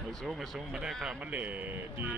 ไม่สูงไม่สูงไม่ได้ค่ะมันเหล่ดี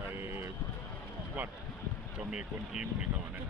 ไอ้วัดจะมีคนอิมนี่เขาเนี่ย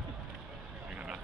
นี่ครับนะ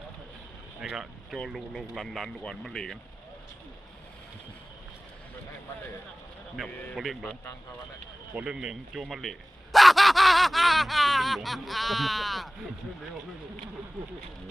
นี่ครับโจลูลูลันลันก่อนมันเหล่กันเนี่ยโบเลี้ยงหลงโบเลี้ยงหลงโจมันเหล่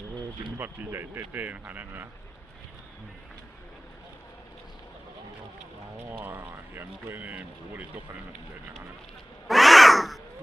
โอ้เป็นวัดที่ใหญ่เต้ๆนะครับนั่นนะโอ๋อเห็นด้วยในหูดิตกขนาดนั้นเลยนะครับ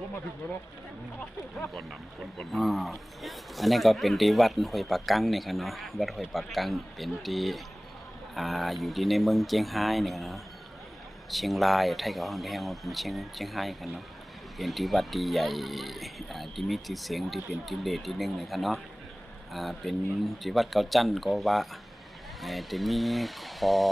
ว่ามาถึงแล้วเนาะก่อนนำคนก่อนนอ่าอันนี้ก็เป็นที่วัดห้วยปากกังเนี่ยครับเนาะวัดห้วยปากกังเป็นที่อ่าอยู่ที่ในเมืองเจียงไฮ้เนี่ครับเนาะเชียงรายไทยก็ห้องแท้ว่าเป็นเชียงเชียงไฮ้ครับเนาะ เป็นที่วัดที่ใหญ่ที่มีที่เสียงที่เป็นที่เดชที่หนึ่งนี่ครับเนาะเป็นที่วัดเกาจันทน์ก็ว่าเอ่อที่มีขอ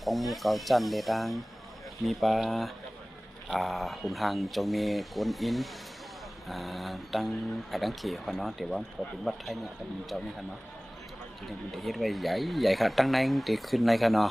ของมูเกาจันทน์ได้ดังมีปลาหุ่นหางจ้าแม่กวนอินอตั้งภายดังเขียวเนาะแต่ว่าพอเป็นวัดไทยเนี่ยก็มีเจ้านี่ค่ะเนาะที่นี่มันได้เฮ็ดไว้ใหญ่ใหญ่ค่ะตั้งในได้ขึ้นในค่ะเนาะ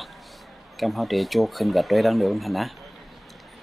กำเฮาได้โจขึ้นกับด้วยดังเดิมหั่นนะ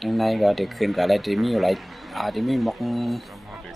ตั้งในก็ได้ขึ้นกับอะไรที่มีอยู่หลายอาที่มีมอก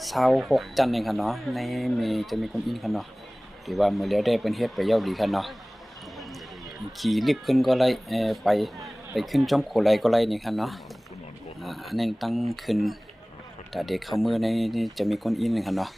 เศร้าหกจันเองค่ะเนาะในมีจะมีคนอินค่ะเนาะที่ว่ามื้อแล้วได้เป็นเฮ็ดไปเย้าดีค่ะเนาะขี่ลิฟต์ขึ้นก็ไล่เอ่อไปไปขึ้นจอมโคไลก็ไล่นี่ค่ะเนาะอ่าอันนั้นตั้งขึ้นแต่เด็กเข้ามือในนี่จะมีคนอินเลยครับเนาะ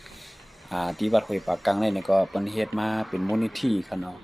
อ่าที่วัดห้วยปากกังนี่เนี่ยก็เปิ้นเฮ็ดมาเป็นมูลนิธิครับเนาะ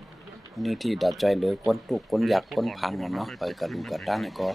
นิธิดัดจเหลือคนทุกคนอยากคนพันเนาะไปกับลูกกับตาเนี่ก็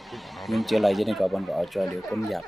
เงินเจออะไรจะได้ก็เปิ้นก็เอาจเหลือคนอยาก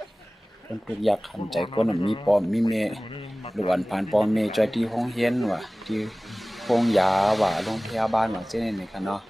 คนทุกอยากหันใจคนมีปอมมีแม่หรือวันผ่านปอมแม่จอยที่ห้องเรียนว่ะที่โรงยาว่าโรงพยาบาลว่าเช่นนี่ครับเนาะ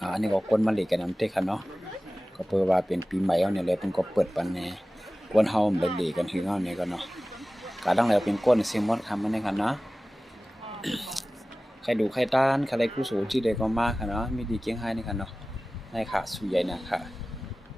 อ่าอันนี้ก็คนมาเล่นกันนำเตะครับเนาะก็เปิดว่าเป็นปีใหม่เอาเนี่ยแหละเพิ่นก็เปิดปันแหน่กวนเฮาไปเดกันถึงเฮาเนี่ยก็เนาะกาดังแล้วเป็นก้นซิมอนคำมันนี่กันเนาะ ใครดูใครต้านใครกู้สูที่ใดก็มากค่ะเนาะมีดีเกียงไห้นี่ค่ะเนาะในค่ะสูใหญ่นะค่ะ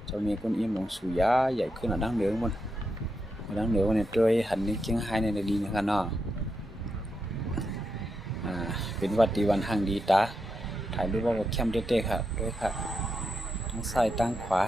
จะมีก้นอิ่มลงสูยาใหญ่ขึ้นอะดังเหนือมันดังเหนือมันเนี่ยด้วยหันนี่เกียงไห้ในดีนะคะเนาะอ่าเป็นวัดดีวันห่างดีตาถ่ายรูปว่าแคมเด็ดๆค่ะด้วยค่ะทั้งซ้ายทั้งขวา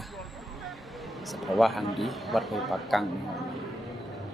สภาวะหังดีวัดห้วยปากกัง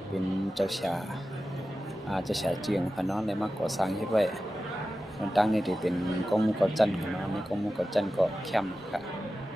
เป็นเจ้าชาอาเจ้าชาเจียงพะน้องเลยมาก่อสร้างเฮ็ดไว้ มันตั้งนี่ที่เป็นกองมู่เกาจันทร์พะเน้องนี่กองหมู่เกาจันทร์ก็แคมค่ะ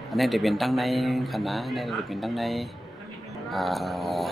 อันนี้ที่เป็นตั้งในคณะอันนี้ที่เป็นตั้งในอ่า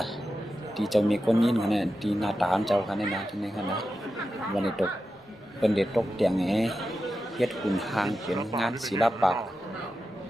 ที่เจ้ามีคนยินค่ะเนี่ยที่หน้าตามเจ้าค่ะในนะที่ในคณะวันนี้ตกเพิ่นได้ตกแต่งให้เฮ็ดหุ่นหางเป็นงานศิลปะ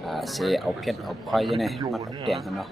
อ่าเสเอาเพชรเอาพลอยยังไงมาตกแต่งกันเนาะ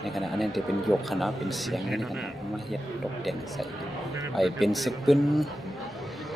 ในขณะอันนั้นจะเป็นยกคณะเป็นเสียงในขณะมาเฮ็ดตกแต่งใส่ไอเป็นซึกปืน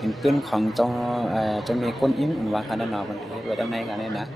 เป็นปืนของจ้าเอ่อจะมีก้นอิ่มว่าคันนั้นเนาะมันเฮ็ดไว้ด้านในกันเนี่ยนะ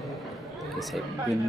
ที่ใส่ปืน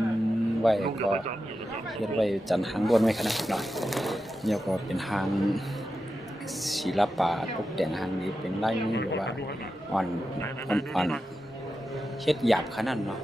ไว้ก็เฮ็ดไว้จันหางด้วนไว้ขนาดเนาะเนี่ยก็เป็นหางศิลปะตกแต่งหางนี้เป็นลายมือหรือว่าอ่อนอ่อนอ่อนเฮ็ดหยาบขนาดเนาะ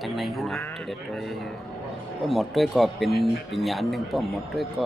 ทั้งในขนาดเด็ดด้วยก็หมดด้วยก็เป็นปิญญาณหนึ่งก็หมดด้วยก็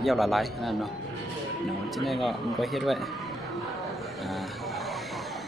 เยี่ยวละลายขนาดเนาะเนาะที่นี่ก็มันก็เฮ็ดไว้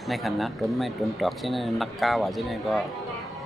ในขนาดต้นไม้ต้นตอกที่นี่นักกาวที่นี่ก็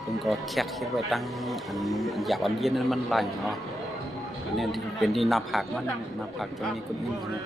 เพิ่นก็แคกเฮ็ดไว้ตั้งอันอยากอันเย็นนั้นมันลายเนาะอันนี้ที่เป็นที่นาผากมันนาผากจะมีคนอิ่มเนาะ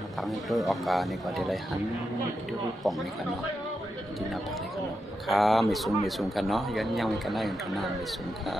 น้าผากนี่ด้วยออกกานี่ก็ได้ไหลหันดูปป่องนี่กันเนาะที่นาผากนี่กันเนาะขาไม่สูงไม่สูงกันเนาะย้อนยังกันได้กันขนาดไม่สูงค่ะ